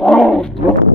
Oh,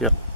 Yep.